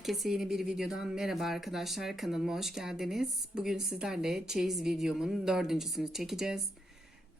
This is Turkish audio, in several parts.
Herkese yeni bir videodan merhaba arkadaşlar kanalıma hoş geldiniz. Bugün sizlerle çeyiz videomun dördüncüsünü çekeceğiz.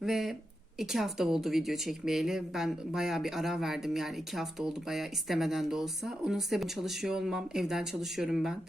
Ve iki hafta oldu video çekmeyeli. Ben bayağı bir ara verdim yani iki hafta oldu bayağı istemeden de olsa. Onun sebebi çalışıyor olmam. Evden çalışıyorum ben.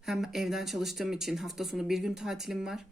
Hem evden çalıştığım için hafta sonu bir gün tatilim var.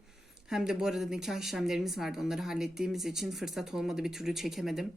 Hem de bu arada nikah işlemlerimiz vardı. Onları hallettiğimiz için fırsat olmadı bir türlü çekemedim.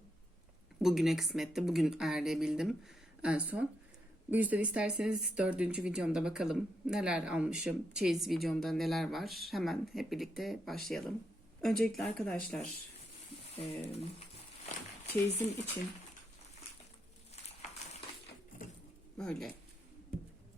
Bugüne kısmetti. Bugün ayarlayabildim en son. Bu yüzden isterseniz dördüncü videomda bakalım neler almışım. Çeyiz videomda neler var. Hemen hep birlikte başlayalım. Öncelikle arkadaşlar e, çeyizim için böyle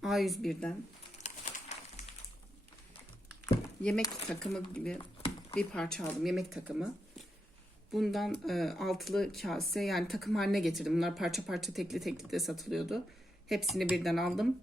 A101'den yemek takımı gibi bir parça aldım. Yemek takımı. Bundan e, altılı kase yani takım haline getirdim. Bunlar parça parça tekli tekli de satılıyordu. Hepsini birden aldım.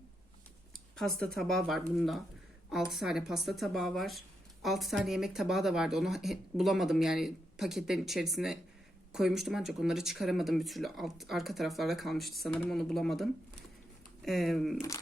Pasta tabağı var bunda. 6 tane pasta tabağı var. 6 tane yemek tabağı da vardı. Onu bulamadım yani paketlerin içerisine koymuştum ancak onları çıkaramadım bir türlü. Alt, arka taraflarda kalmıştı sanırım onu bulamadım. Ee,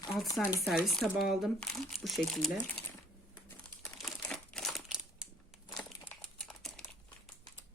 6 tane servis tabağı aldım. Bu şekilde.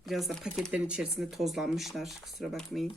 Biraz da paketlerin içerisinde tozlanmışlar. Kusura bakmayın.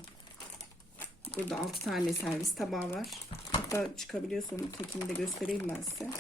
Burada 6 tane servis tabağı var. Hatta çıkabiliyorsam tekini de göstereyim ben size.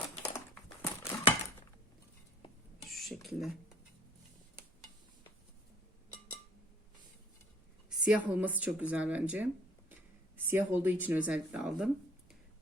Şu şekilde. Siyah olması çok güzel bence. Siyah olduğu için özellikle aldım.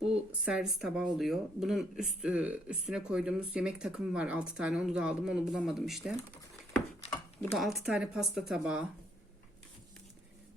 Bu servis tabağı oluyor. Bunun üst, üstüne koyduğumuz yemek takımı var 6 tane. Onu da aldım. Onu bulamadım işte. Bu da 6 tane pasta tabağı.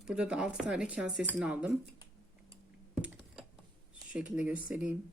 Burada da 6 tane kasesini aldım. Şu şekilde göstereyim.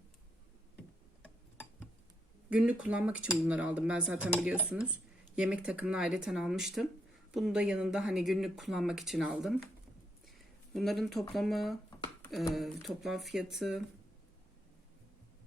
Günlük kullanmak için bunları aldım. Ben zaten biliyorsunuz yemek takımını ayrıca almıştım. Bunu da yanında hani günlük kullanmak için aldım. Bunların toplamı e, toplam fiyatı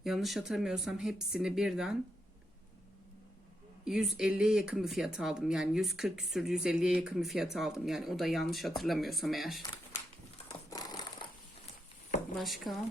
yanlış hatırlamıyorsam hepsini birden 150'ye yakın bir fiyat aldım. Yani 140 küsür 150'ye yakın bir fiyat aldım. Yani o da yanlış hatırlamıyorsam eğer. Başka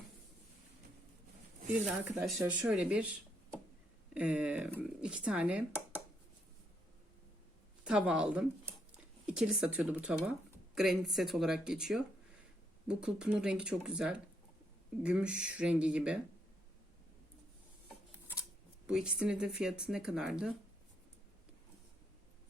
bir de arkadaşlar şöyle bir e, iki tane tava aldım. İkili satıyordu bu tava. Granit set olarak geçiyor. Bu kulpunun rengi çok güzel. Gümüş rengi gibi. Bu ikisinin de fiyatı ne kadardı?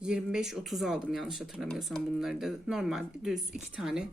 25-30 aldım yanlış hatırlamıyorsam bunları da. Normal düz iki tane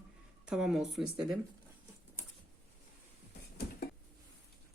tavam olsun istedim.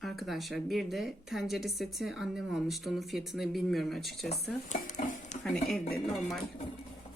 Arkadaşlar bir de tencere seti annem almıştı. Onun fiyatını bilmiyorum açıkçası. Hani evde normal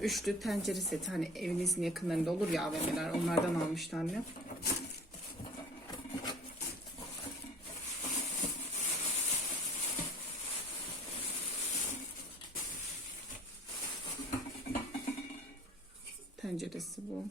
üçlü tencere seti hani evinizin yakınlarında olur ya AVM'ler onlardan almıştı annem. Tenceresi bu.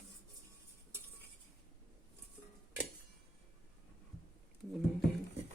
Bunun değil.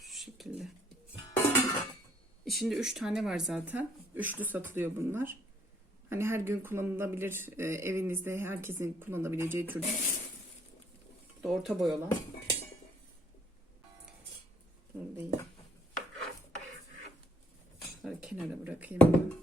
Şu şekilde. İçinde üç tane var zaten. Üçlü satılıyor bunlar. Hani her gün kullanılabilir e, evinizde herkesin kullanabileceği türde. Bu da orta boy olan. Dur değil. Şunları kenara bırakayım.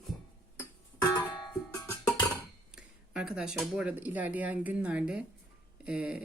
Arkadaşlar bu arada ilerleyen günlerde e,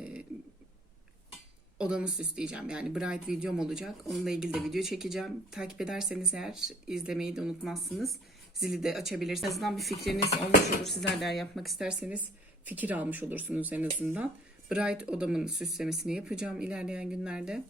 odamı süsleyeceğim. Yani bright videom olacak. Onunla ilgili de video çekeceğim. Takip ederseniz eğer izlemeyi de unutmazsınız. Zili de açabilirsiniz. En azından bir fikriniz olmuş olur. Sizler de yapmak isterseniz fikir almış olursunuz en azından. Bright odamın süslemesini yapacağım ilerleyen günlerde.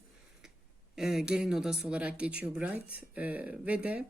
E, gelin odası olarak geçiyor Bright. E, ve de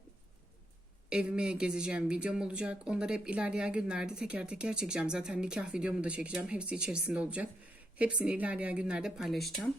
evimi gezeceğim videom olacak. Onları hep ilerleyen günlerde teker teker çekeceğim. Zaten nikah videomu da çekeceğim. Hepsi içerisinde olacak. Hepsini ilerleyen günlerde paylaşacağım.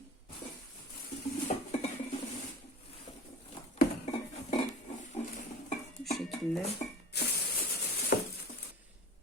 Bu şekilde.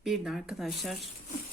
Bir de arkadaşlar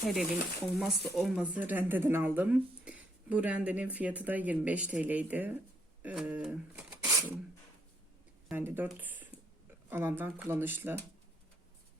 her evin olmazsa olmazı rendeden aldım. Bu rendenin fiyatı da 25 TL'ydi. Ee, yani 4 alandan kullanışlı.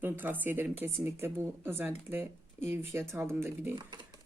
Bunu tavsiye ederim kesinlikle. Bu özellikle iyi bir fiyat aldım da bir de.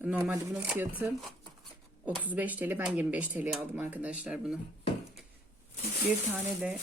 Normalde bunun fiyatı 35 TL. Ben 25 TL aldım arkadaşlar bunu. Bir tane de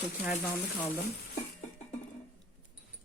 şekerdanlık aldım.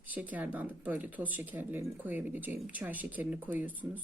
Şekerdanlık böyle toz şekerlerini koyabileceğim çay şekerini koyuyorsunuz.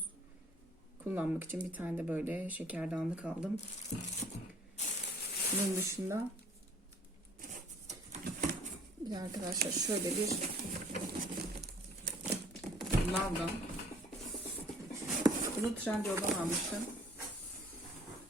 Kullanmak için bir tane de böyle şekerdanlık aldım. Bunun dışında bir arkadaşlar şöyle bir lavdan bunu Trendyol'dan almıştım.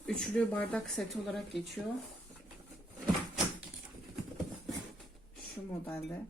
Üçlü bardak seti olarak geçiyor. Şu modelde.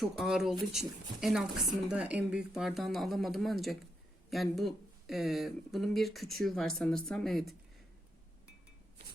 Çok ağır olduğu için en alt kısmında en büyük bardağını alamadım ancak yani bu e, bunun bir küçüğü var sanırsam evet.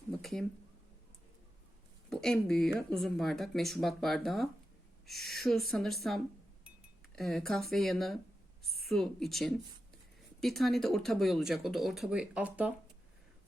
Bakayım. Bu en büyüğü uzun bardak meşrubat bardağı. Şu sanırsam e, kahve yanı su için. Bir tane de orta boy olacak. O da orta boy altta.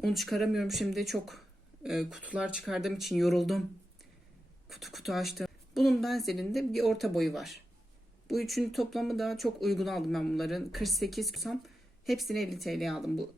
Onu çıkaramıyorum. Şimdi çok e, kutular çıkardığım için yoruldum. Kutu kutu açtım bunun benzerinde bir orta boyu var bu üçünün toplamı da çok uygun aldım ben bunların 48 kusam hepsini 50 TL aldım bu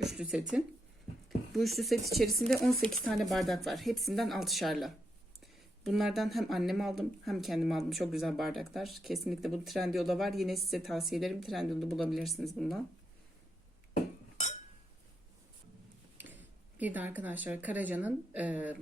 üçlü setin bu üçlü set içerisinde 18 tane bardak var. Hepsinden altışarlı. Bunlardan hem annem aldım hem kendim aldım. Çok güzel bardaklar. Kesinlikle bu Trendyol'da var. Yine size tavsiye ederim. Trendyol'da bulabilirsiniz bundan. Bir de arkadaşlar Karaca'nın e,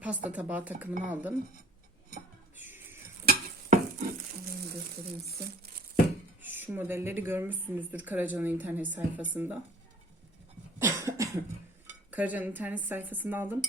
pasta tabağı takımını aldım. Size. Şu modelleri görmüşsünüzdür Karaca'nın internet sayfasında. Karaca'nın internet sayfasında aldım.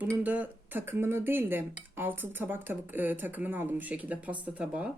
Bunun da takımını değil de altılı tabak tabak e, takımını aldım bu şekilde pasta tabağı.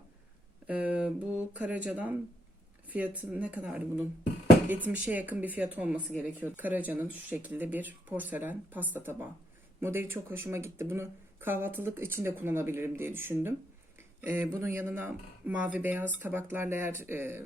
E, bu Karaca'dan fiyatı ne kadardı bunun? 70'e yakın bir fiyat olması gerekiyor. Karaca'nın şu şekilde bir porselen pasta tabağı. Modeli çok hoşuma gitti. Bunu kahvaltılık için de kullanabilirim diye düşündüm. E, bunun yanına mavi beyaz tabaklarla eğer e,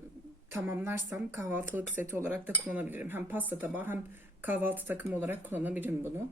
tamamlarsam kahvaltılık seti olarak da kullanabilirim. Hem pasta tabağı hem kahvaltı takımı olarak kullanabilirim bunu.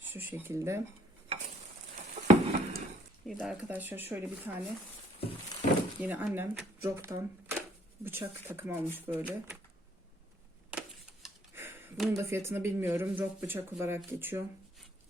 Şu şekilde. Bir de arkadaşlar şöyle bir tane yine annem Rock'tan bıçak takım almış böyle. Bunun da fiyatını bilmiyorum. Rock bıçak olarak geçiyor.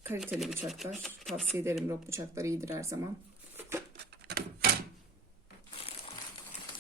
Kaliteli bıçaklar. Tavsiye ederim. Rock bıçaklar iyidir her zaman.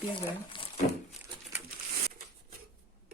Bir de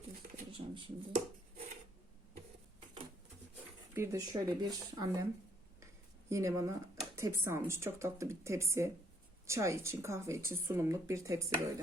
göstereceğim şimdi. Bir de şöyle bir annem yine bana tepsi almış. Çok tatlı bir tepsi. Çay için, kahve için sunumluk bir tepsi böyle.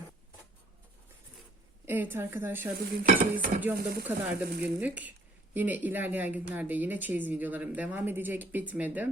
Evet arkadaşlar bugünkü çeyiz videom da bu kadardı bugünlük. Yine ilerleyen günlerde yine çeyiz videolarım devam edecek. Bitmedi.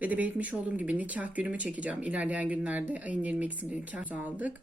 Ve de belirtmiş olduğum gibi nikah günümü çekeceğim. İlerleyen günlerde ayın 22'sinde nikah aldık.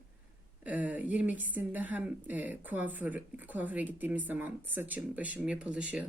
Ee, 22'sinde hem e, kuaför, kuaföre gittiğimiz zaman saçım, başım yapılışı,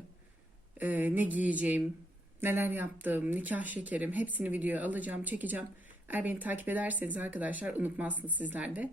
e, ne giyeceğim, neler yaptığım, nikah şekerim hepsini videoya alacağım, çekeceğim. Eğer beni takip ederseniz arkadaşlar unutmazsınız sizler de.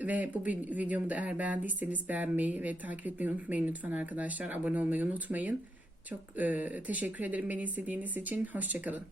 Ve bu videomu da eğer beğendiyseniz beğenmeyi ve takip etmeyi unutmayın lütfen arkadaşlar. Abone olmayı unutmayın. Çok e, teşekkür ederim beni izlediğiniz için. Hoşçakalın.